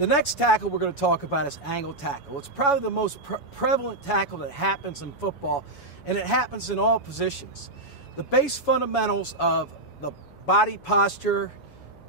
The next tackle we're going to talk about is angle tackle. It's probably the most pre prevalent tackle that happens in football, and it happens in all positions. The base fundamentals of the body posture,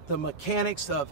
the mechanics of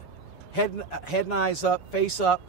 head, head and eyes up, face up,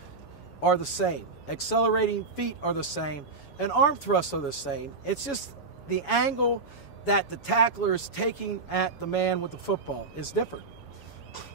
are the same. Accelerating feet are the same, and arm thrusts are the same. It's just the angle that the tackler is taking at the man with the football is different.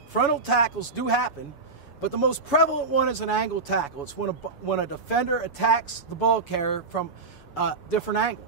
Frontal tackles do happen, but the most prevalent one is an angle tackle. It's when a, when a defender attacks the ball carrier from a different angle.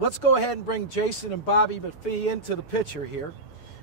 Let's go ahead and bring Jason and Bobby McPhee into the picture here.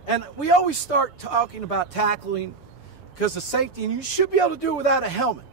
And we always start talking about tackling because of safety, and you should be able to do it without a helmet.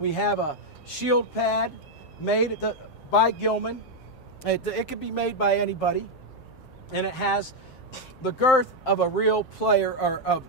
We have a shield pad made the, by Gilman. It, it could be made by anybody, and it has the girth of a real player or of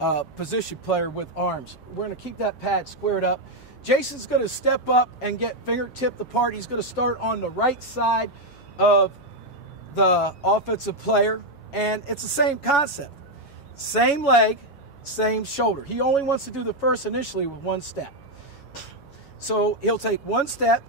uh, position player with arms. We're going to keep that pad squared up. Jason's going to step up and get fingertip the part. He's going to start on the right side of the offensive player, and it's the same concept. Same leg, same shoulder. He only wants to do the first initially with one step. So he'll take one step,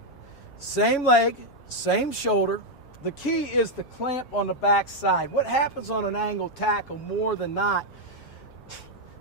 same leg, same shoulder. The key is the clamp on the back side. What happens on an angle tackle more than not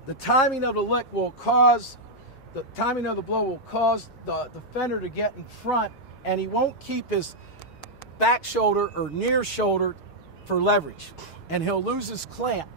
the timing of the lick will cause, the timing of the blow will cause the defender to get in front and he won't keep his back shoulder or near shoulder for leverage. And he'll lose his clamp.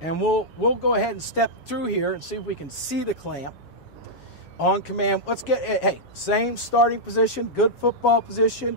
And we'll, we'll go ahead and step through here and see if we can see the clamp on command. Let's get, hey, same starting position, good football position.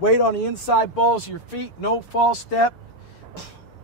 Weight on the inside balls of your feet, no false step.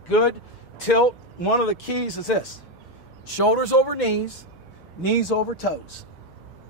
Good tilt. One of the keys is this Shoulders over knees, knees over toes.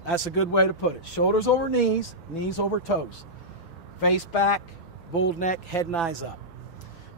That's a good way to put it. Shoulders over knees, knees over toes. Face back, bull neck, head and eyes up.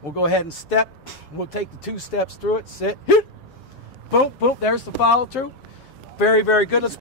We'll go ahead and step. We'll take the two steps through it. Sit. Boom, boom. There's the follow through. Very, very good. Let's